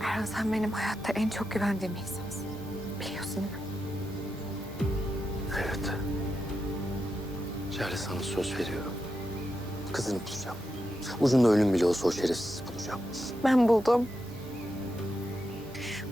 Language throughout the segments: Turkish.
Erhan sen benim hayatta en çok güvendiğim insansın. Biliyorsun değil mi? Evet. Şöyle sana söz veriyorum. Kızını bulacağım. Ucunda ölüm bile olsa o şerefsizi bulacağım. Ben buldum.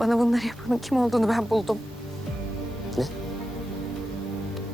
Bana bunları yapanın kim olduğunu ben buldum.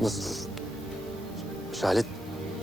Nasıl? Şale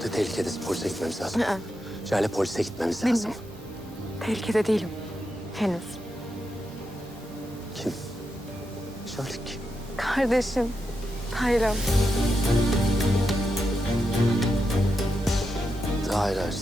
de tehlikede polise gitmemiz lazım. Hı. Polise gitmemiz lazım. Dinle. Tehlikede değilim. Henüz. Kim? Kardeşim. Taylan. Hayır hayır.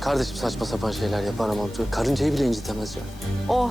Kardeşim saçma sapan şeyler yapar ama karıncayı bile incitemez ya. O.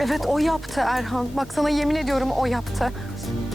Evet o yaptı Erhan. Bak sana yemin ediyorum o yaptı.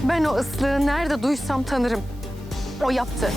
Ben o ıslığı nerede duysam tanırım. O yaptı.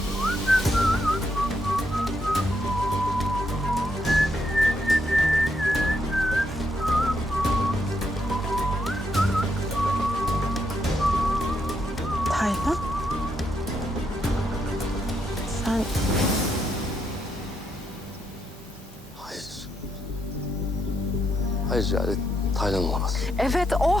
Hayır Şale Taylan olamaz. Evet o.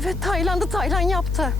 Evet Tayland'ı Taylan yaptı.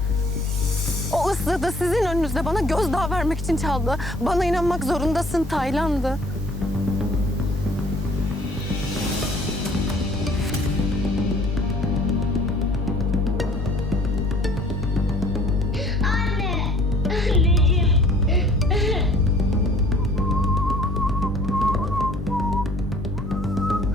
O ıslığı da sizin önünüzde bana gözdağı vermek için çaldı. Bana inanmak zorundasın Tayland'ı.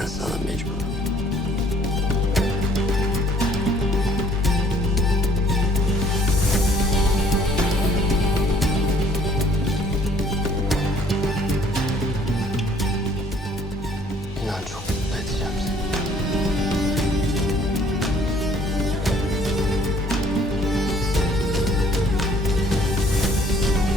Ben sana mecburum.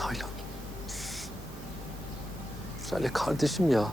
Taylan. Şöyle kardeşim ya.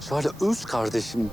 Şöyle öz kardeşim.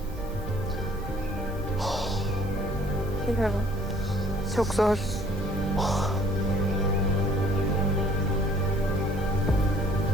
Biliyorum. Çok zor.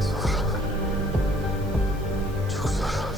Zor. Çok zor.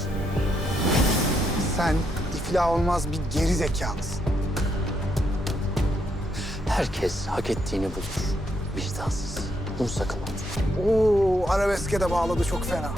Sen iflah olmaz bir geri zekalısın. Herkes hak ettiğini bulur. Vicdansız. Bunu sakın. Oo, arabeske de bağladı çok fena.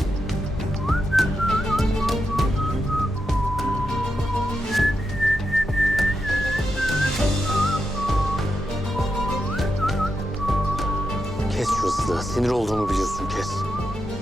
Kes şu ıslığı. Sinir olduğumu biliyorsun kes.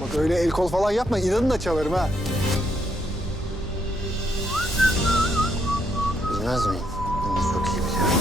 Bak öyle el kol falan yapma, inadını da çalarım ha. Bilmez miyim? Ben de çok iyi biliyorum.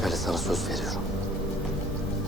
Şöyle sana söz veriyorum.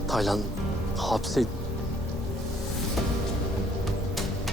Taylan hapse...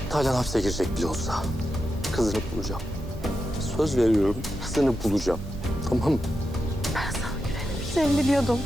Taylan hapse girecek bile olsa kızını bulacağım. Söz veriyorum kızını bulacağım. Tamam mı? Ben sana güvenebileceğimi biliyordum.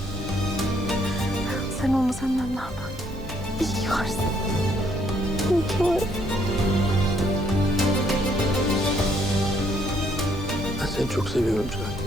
Sen olmasan ben ne yapardım? İyi ki varsın. İyi ki varsın. Ben seni çok seviyorum Şahin.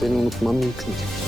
Seni unutmam mümkün değil.